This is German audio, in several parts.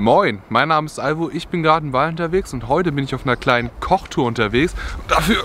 Moin, mein Name ist Alvo, ich bin gerade im Wald unterwegs und heute bin ich auf einer kleinen Kochtour unterwegs. Dafür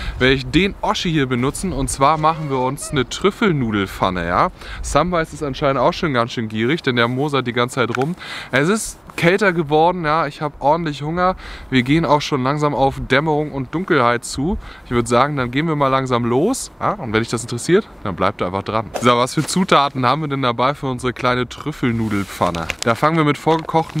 werde ich den Oschi hier benutzen und zwar machen wir uns eine Trüffelnudelfanne, ja. Samwise ist anscheinend auch schon ganz schön gierig, denn der mosert die ganze Zeit rum. Es ist kälter geworden, ja, ich habe ordentlich Hunger. Wir gehen auch schon langsam auf Dämmerung und Dunkelheit zu. Ich würde sagen, dann gehen wir mal langsam los. Ja, und wenn dich das interessiert, dann bleibt einfach dran. So, was für Zutaten haben wir denn dabei für unsere kleine Trüffelnudelpfanne? Da fangen wir mit vorgekochten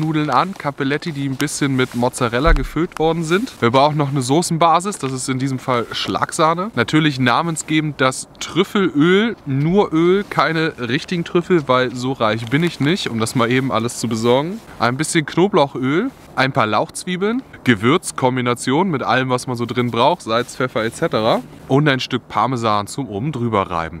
Nudeln an, Capelletti, die ein bisschen mit Mozzarella gefüllt worden sind. Wir brauchen noch eine Soßenbasis, das ist in diesem Fall Schlagsahne. Natürlich namensgebend das Trüffelöl, nur Öl, keine richtigen Trüffel, weil so reich bin ich nicht, um das mal eben alles zu besorgen. Ein bisschen Knoblauchöl, ein paar Lauchzwiebeln, Gewürzkombination mit allem, was man so drin braucht, Salz, Pfeffer etc. Und ein Stück Parmesan zum oben drüber reiben.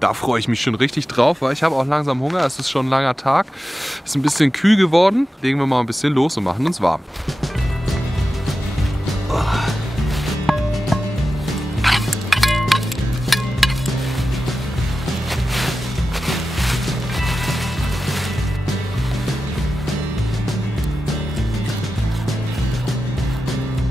Da freue ich mich schon richtig drauf, weil ich habe auch langsam Hunger. Es ist schon ein langer Tag. Es ist ein bisschen kühl geworden. Legen wir mal ein bisschen los und machen uns warm.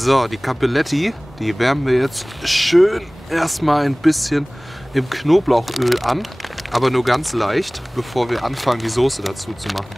So, die Capelletti, die wärmen wir jetzt schön erstmal ein bisschen im Knoblauchöl an, aber nur ganz leicht, bevor wir anfangen, die Soße dazu zu machen.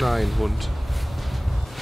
Nein, Hund.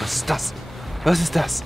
Was ist das? Was ist das?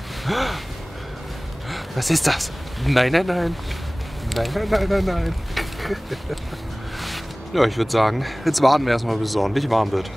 Was ist das? Nein, nein, nein. Nein, nein, nein, nein, nein. ja, ich würde sagen, jetzt warten wir erstmal, bis es ordentlich warm wird.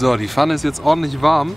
So, die Pfanne ist jetzt ordentlich warm.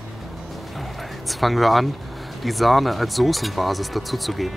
Jetzt fangen wir an, die Sahne als Soßenbasis dazu zu geben.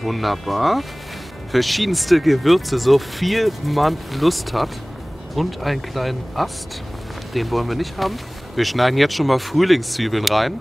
Wunderbar. Verschiedenste Gewürze, so viel man Lust hat. Und einen kleinen Ast, den wollen wir nicht haben. Wir schneiden jetzt schon mal Frühlingszwiebeln rein.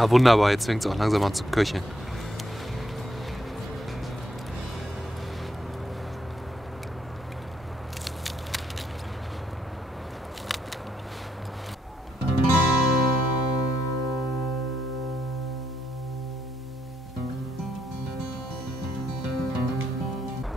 Ah, wunderbar, jetzt fängt es auch langsam an zu köcheln.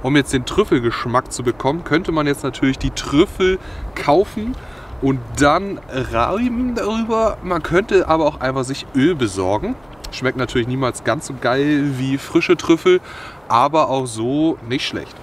Um jetzt den Trüffelgeschmack zu bekommen, könnte man jetzt natürlich die Trüffel kaufen und dann reiben darüber. Man könnte aber auch einfach sich Öl besorgen. Schmeckt natürlich niemals ganz so geil wie frische Trüffel, aber auch so nicht schlecht.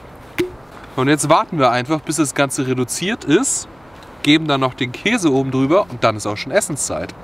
Und jetzt warten wir einfach, bis das Ganze reduziert ist, geben dann noch den Käse oben drüber und dann ist auch schon Essenszeit.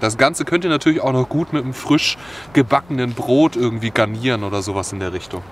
Das Ganze könnt ihr natürlich auch noch gut mit einem frisch gebackenen Brot irgendwie garnieren oder sowas in der Richtung.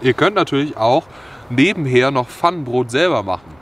Ihr könnt natürlich auch nebenher noch Pfannenbrot selber machen.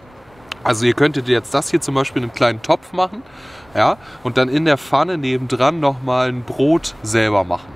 Also ihr könntet jetzt das hier zum Beispiel in einem kleinen Topf machen ja, und dann in der Pfanne nebendran nochmal ein Brot selber machen.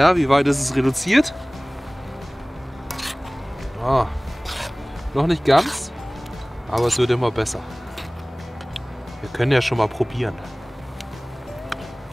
Na, wie weit ist es reduziert? Ah, noch nicht ganz, aber es wird immer besser. Wir können ja schon mal probieren.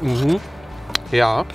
Mhm. Ja.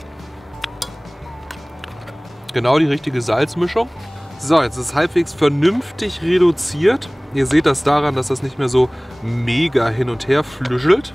Genau die richtige Salzmischung. So, jetzt ist es halbwegs vernünftig reduziert. Ihr seht das daran, dass das nicht mehr so mega hin und her flüschelt.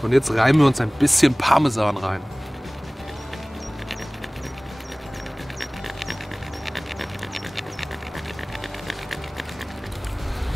Und jetzt reiben wir uns ein bisschen Parmesan rein.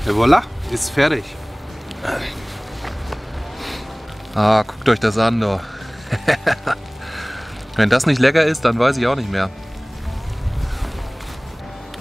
Et voilà, ist fertig. Ah, guckt euch das an, doch. Wenn das nicht lecker ist, dann weiß ich auch nicht mehr.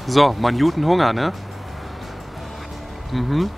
So, man Juten Hunger, ne? Mhm.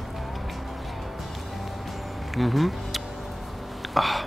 Mhm. Ah.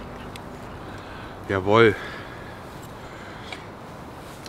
Jawohl.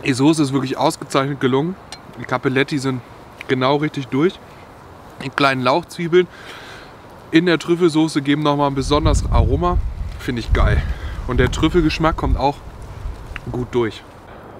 Die Soße ist wirklich ausgezeichnet gelungen. Die Capelletti sind genau richtig durch. Die kleinen Lauchzwiebeln in der Trüffelsoße geben nochmal ein besonderes Aroma. Finde ich geil. Und der Trüffelgeschmack kommt auch gut durch.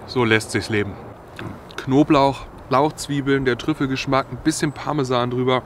So lässt sich's leben. Knoblauch, Lauchzwiebeln, der Trüffelgeschmack, ein bisschen Parmesan drüber.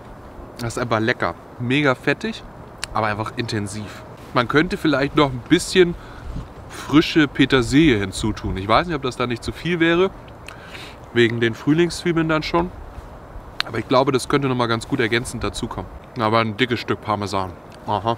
Das ist einfach lecker. Mega fettig, aber einfach intensiv. Man könnte vielleicht noch ein bisschen frische Petersilie hinzutun. Ich weiß nicht, ob das da nicht zu viel wäre. Wegen den Frühlingszwiebeln dann schon. Aber ich glaube, das könnte noch mal ganz gut ergänzend dazukommen. Aber ein dickes Stück Parmesan. Aha.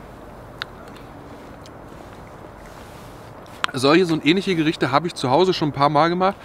Solche und ähnliche Gerichte habe ich zu Hause schon ein paar Mal gemacht.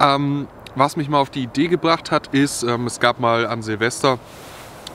Ähm, was mich mal auf die Idee gebracht hat, ist, ähm, es gab mal an Silvester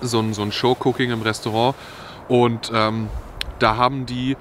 so ein, so ein Show-Cooking im Restaurant und ähm, da haben die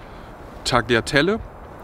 Tagliatelle,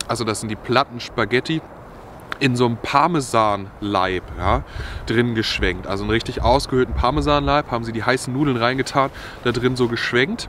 also das sind die platten Spaghetti, in so einem Parmesanleib ja, drin geschwenkt. Also einen richtig ausgehöhlten Parmesanleib, haben sie die heißen Nudeln reingetan, da drin so geschwenkt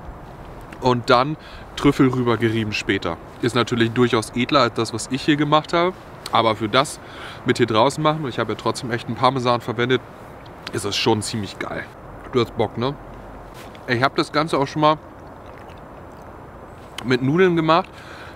und dann Trüffel rüber gerieben später. Ist natürlich durchaus edler als das, was ich hier gemacht habe. Aber für das mit hier draußen machen, und ich habe ja trotzdem echten Parmesan verwendet, ist das schon ziemlich geil. Du hast Bock, ne? Ich habe das Ganze auch schon mal mit Nudeln gemacht,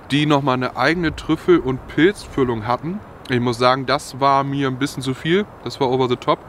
die nochmal eine eigene Trüffel- und Pilzfüllung hatten. Ich muss sagen, das war mir ein bisschen zu viel. Das war over the top.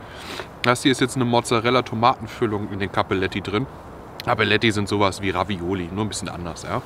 Das hier ist jetzt eine Mozzarella-Tomatenfüllung in den Capelletti drin. Capelletti sind sowas wie Ravioli, nur ein bisschen anders, ja.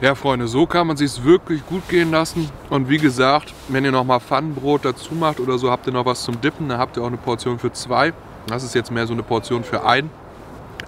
Ja, Freunde, so kann man sich wirklich gut gehen lassen. Und wie gesagt, wenn ihr noch mal Pfannenbrot dazu macht oder so, habt ihr noch was zum Dippen, dann habt ihr auch eine Portion für zwei. Das ist jetzt mehr so eine Portion für ein.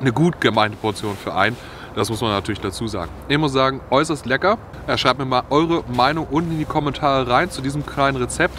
Eine gut gemeinte Portion für ein. Das muss man natürlich dazu sagen. Ich muss sagen, äußerst lecker. Ja, schreibt mir mal eure Meinung unten in die Kommentare rein zu diesem kleinen Rezept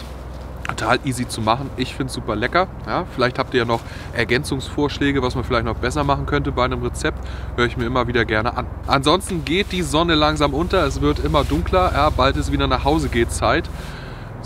total easy zu machen. Ich finde es super lecker. Ja, vielleicht habt ihr ja noch Ergänzungsvorschläge, was man vielleicht noch besser machen könnte bei einem Rezept. Höre ich mir immer wieder gerne an. Ansonsten geht die Sonne langsam unter. Es wird immer dunkler. Ja, bald ist wieder nach Hause geht Zeit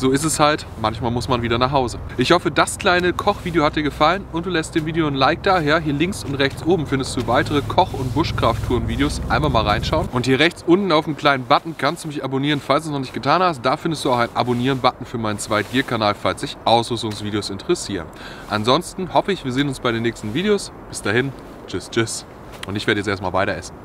so ist es halt, manchmal muss man wieder nach Hause. Ich hoffe, das kleine Kochvideo hat dir gefallen und du lässt dem Video ein Like da. Ja, hier links und rechts oben findest du weitere Koch- und Buschkrafttouren-Videos. Einmal mal reinschauen. Und hier rechts unten auf dem kleinen Button kannst du mich abonnieren, falls du es noch nicht getan hast. Da findest du auch einen Abonnieren-Button für meinen Zweitgear-Kanal, falls dich Ausrüstungsvideos interessieren. Ansonsten hoffe ich, wir sehen uns bei den nächsten Videos. Bis dahin, tschüss, tschüss. Und ich werde jetzt erstmal weiter essen.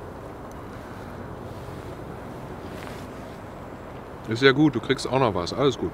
Ist ja gut, du kriegst auch noch was. Alles gut.